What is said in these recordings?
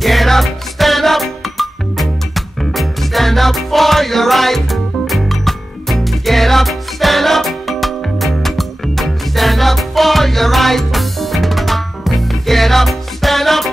Get up, stand up, stand up for your right. Get up, stand up, stand up for your right. Get up, stand up,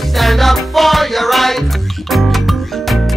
stand up for your right.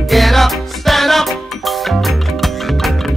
Get up, stand up,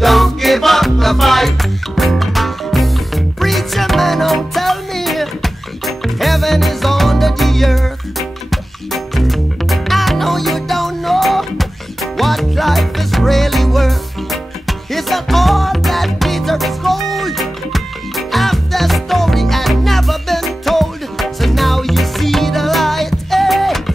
don't give up the fight. Really worth. Is that all that Peter is gold?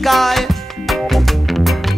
Sky,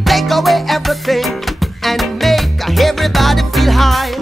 take away everything, and make everybody feel high.